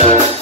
Thank you.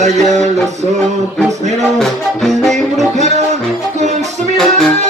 Atalaya, los ojos negros que me embrujaron con su mirada.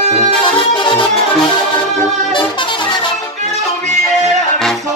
Que no hubiera visto,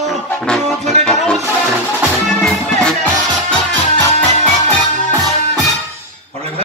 no